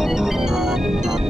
ちょっと。